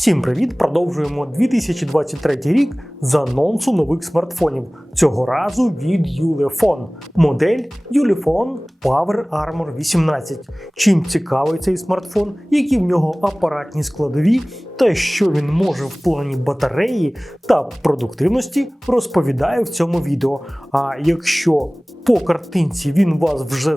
Всім привіт! Продовжуємо 2023 рік з анонсу нових смартфонів. Цього разу від Ulefone. Модель Ulefone Power Armor 18. Чим цікавий цей смартфон, які в нього апаратні складові, та що він може в плані батареї та продуктивності, розповідаю в цьому відео. А якщо по картинці він вас вже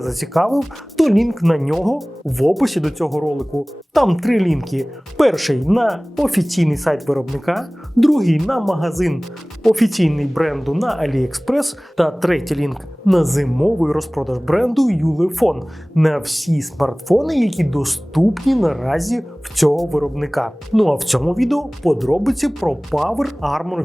зацікавив, то лінк на нього в описі до цього ролику. Там три лінки: перший на офіційний сайт виробника, другий на магазин офіційний бренду на AliExpress та третій лінк на зимовий розпродаж бренду Юлефон. На всі смартфони, які доступні наразі в цього виробника. Ну а в цьому відео подробиці про Power Armor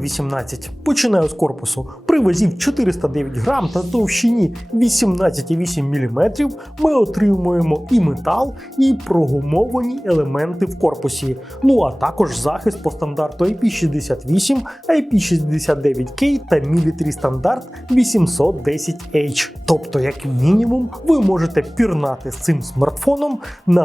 18. Починаю з корпусу. При вазі в 409 грам та товщині 18,8 мм ми отримуємо і метал, і прогумовані елементи в корпусі. Ну а також захист по стандарту IP68, IP69K та Military стандарт 810H. Тобто, як мінімум, ви можете пірнати з цим смартфоном на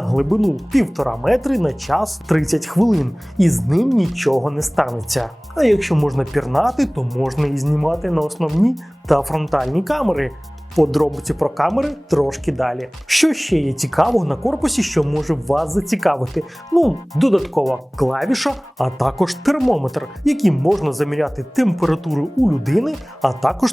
глибину 1,5 метри на час 30 хвилин, і з ним нічого не станеться. А якщо можна пірнати, то можна і знімати на основні та фронтальні камери. Подробиці про камери трошки далі. Що ще є цікавого на корпусі, що може вас зацікавити? Ну, додаткова клавіша, а також термометр, яким можна заміряти температуру у людини, а також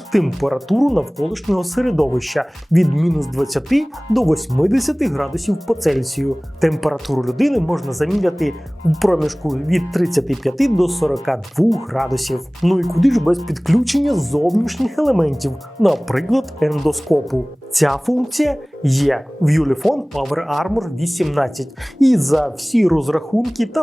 температуру навколишнього середовища від мінус 20 до 80 градусів по Цельсію. Температуру людини можна заміряти в проміжку від 35 до 42 градусів. Ну і куди ж без підключення зовнішніх елементів, наприклад, scopul. Ți-a funcție є в Ulefone Power Armor 18, і за всі розрахунки та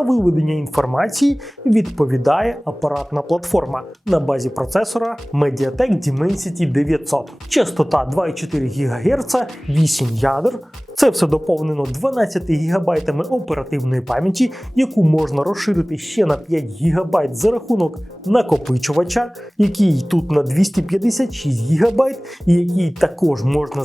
виведення інформації відповідає апаратна платформа на базі процесора Mediatek Dimensity 900. Частота 2,4 ГГц, 8 ядер. Це все доповнено 12 ГБ оперативної пам'яті, яку можна розширити ще на 5 ГБ за рахунок накопичувача, який тут на 256 ГБ, і який також можна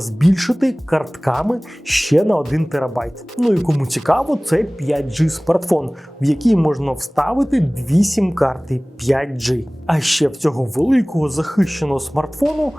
збільшити картками ще на 1 ТБ. Ну і кому цікаво, це 5G смартфон, в який можна вставити дві сім-карти 5G. А ще в цього великого захищеного смартфону.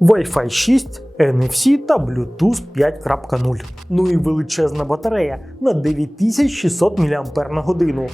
Wi-Fi 6, NFC та Bluetooth 5.0. Ну і величезна батарея на 9600 мАч,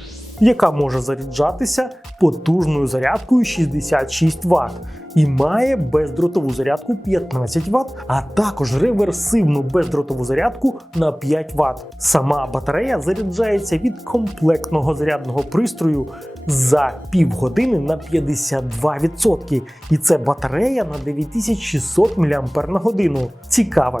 яка може заряджатися потужною зарядкою 66 Вт і має бездротову зарядку 15 Вт, а також реверсивну бездротову зарядку на 5 Вт. Сама батарея заряджається від комплектного зарядного пристрою за півгодини на 52%. І це батарея на 9600 мАч. Цікава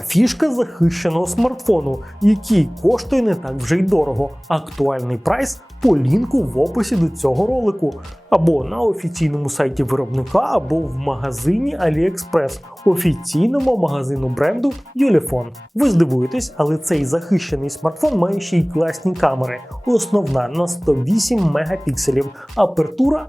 фішка захищеного смартфону, який коштує не так вже й дорого. Актуальний прайс по лінку в описі до цього ролику, або на офіційному сайті виробника, або в магазині AliExpress, офіційному магазину бренду Ulefone. Ви здивуєтесь, але цей захищений смартфон має ще й класні камери. Основна на 108 мегапікселів, апертура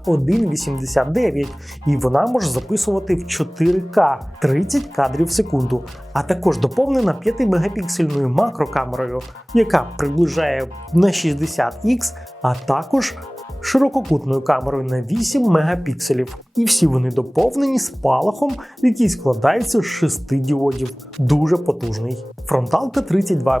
1,89, і вона може записувати в 4К 30 кадрів в секунду, а також доповнена 5 мегапіксельною макрокамерою, яка приближає на 60X, а також ширококутною камерою на 8 мегапікселів. І всі вони доповнені спалахом, який складається з 6 діодів. Дуже потужний. Фронталка 32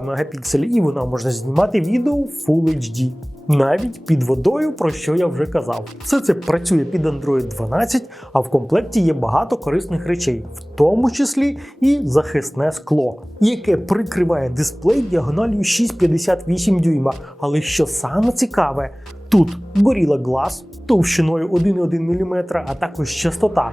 мегапікселі, і вона може знімати відео Full HD. Навіть під водою, про що я вже казав. Все це працює під Android 12, а в комплекті є багато корисних речей, в тому числі і захисне скло, яке прикриває дисплей діагональю 6,58 дюйма. Але що саме цікаве, Тут Gorilla Glass товщиною 1,1 мм, а також частота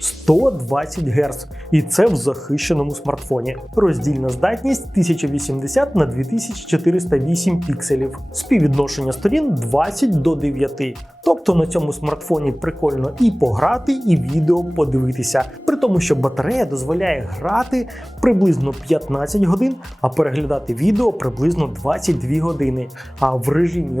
120 Гц. І це в захищеному смартфоні. Роздільна здатність 1080 на 2408 пікселів. Співвідношення сторін 20 до 9. Тобто на цьому смартфоні прикольно і пограти, і відео подивитися, при тому, що батарея дозволяє грати приблизно 15 годин, а переглядати відео приблизно 22 години. А в режимі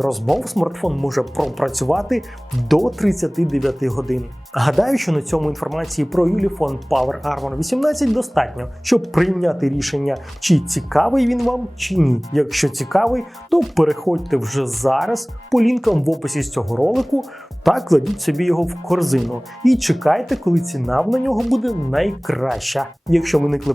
розмов смартфон може пропрацювати до 39 годин. Гадаю, що на цьому інформації про Ulefone Power Armor 18 достатньо, щоб прийняти рішення, чи цікавий він вам, чи ні. Якщо цікавий, то переходьте вже зараз по лінкам в описі з цього ролику та кладіть собі його в корзину і чекайте, коли ціна на нього буде найкраща. Якщо виникли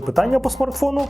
питання по смартфону,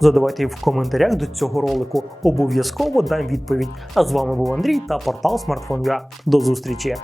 задавайте їх в коментарях до цього ролику. Обов'язково дам відповідь. А з вами був Андрій та портал Smartphone.ua. До зустрічі!